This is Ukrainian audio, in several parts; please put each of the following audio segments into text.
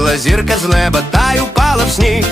впала зірка з неба, та й упала в сніг.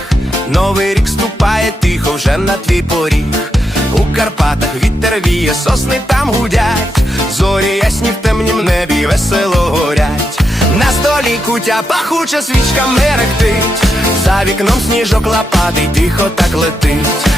Новий рік ступає тихо вже на твій поріг. У Карпатах вітер віє, сосни там гудять, зорі ясні в темнім небі весело горять. На столі кутя пахуча свічка мерехтить, за вікном сніжок лопатий, тихо так летить.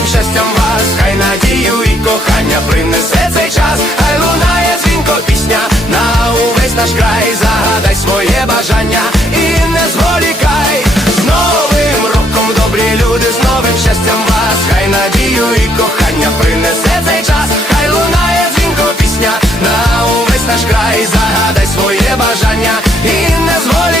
принесе цей час, хай лунає дзвінко пісня на увесь наш край, загадай своє бажання і не зволікай. З новим роком, добрі люди, з новим щастям вас, хай надію і кохання принесе цей час, хай лунає дзвінко пісня на увесь наш край, загадай своє бажання і не зволікай.